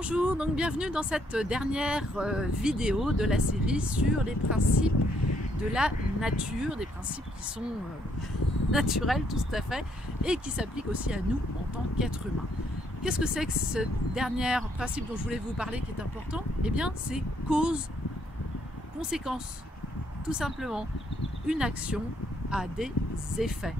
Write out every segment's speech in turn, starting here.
Bonjour, donc bienvenue dans cette dernière euh, vidéo de la série sur les principes de la nature, des principes qui sont euh, naturels tout à fait et qui s'appliquent aussi à nous en tant qu'êtres humains. Qu'est-ce que c'est que ce dernier principe dont je voulais vous parler qui est important? Eh bien c'est cause, conséquence, tout simplement. Une action a des effets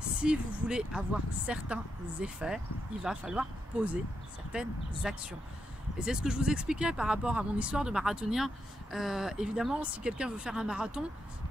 si vous voulez avoir certains effets, il va falloir poser certaines actions. Et c'est ce que je vous expliquais par rapport à mon histoire de marathonien. Euh, évidemment, si quelqu'un veut faire un marathon,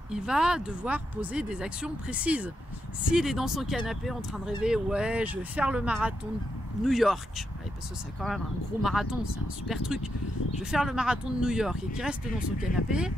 il va devoir poser des actions précises. S'il est dans son canapé en train de rêver, ouais, je vais faire le marathon de New York, parce que c'est quand même un gros marathon, c'est un super truc, je vais faire le marathon de New York et qu'il reste dans son canapé,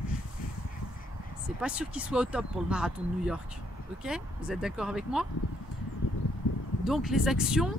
c'est pas sûr qu'il soit au top pour le marathon de New York. Ok Vous êtes d'accord avec moi? Donc les actions,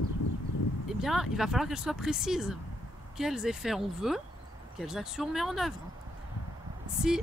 eh bien, il va falloir qu'elles soient précises. Quels effets on veut, quelles actions on met en œuvre. Si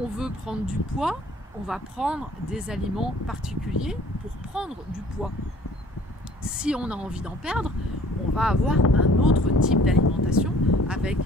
on veut prendre du poids, on va prendre des aliments particuliers pour prendre du poids. Si on a envie d'en perdre, on va avoir un autre type d'alimentation avec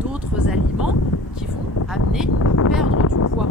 d'autres aliments qui vont amener à perdre du poids.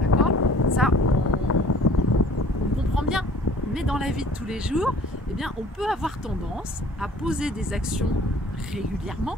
D'accord Ça, mais dans la vie de tous les jours, eh on peut avoir tendance à poser des actions régulièrement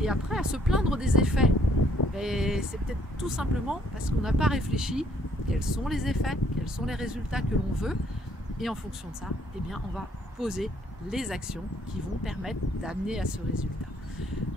et après à se plaindre des effets. c'est peut-être tout simplement parce qu'on n'a pas réfléchi quels sont les effets, quels sont les résultats que l'on veut. Et en fonction de ça, eh bien, on va poser les actions qui vont permettre d'amener à ce résultat.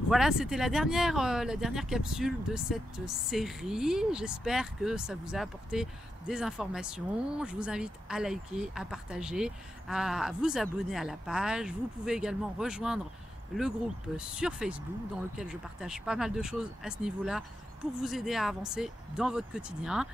Voilà, c'était la dernière, euh, la dernière capsule de cette série. J'espère que ça vous a apporté des informations. Je vous invite à liker, à partager, à vous abonner à la page. Vous pouvez également rejoindre le groupe sur Facebook dans lequel je partage pas mal de choses à ce niveau-là pour vous aider à avancer dans votre quotidien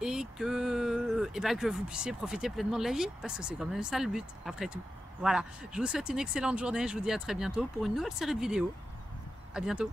et que, et ben, que vous puissiez profiter pleinement de la vie parce que c'est quand même ça le but après tout. Voilà, je vous souhaite une excellente journée, je vous dis à très bientôt pour une nouvelle série de vidéos. À bientôt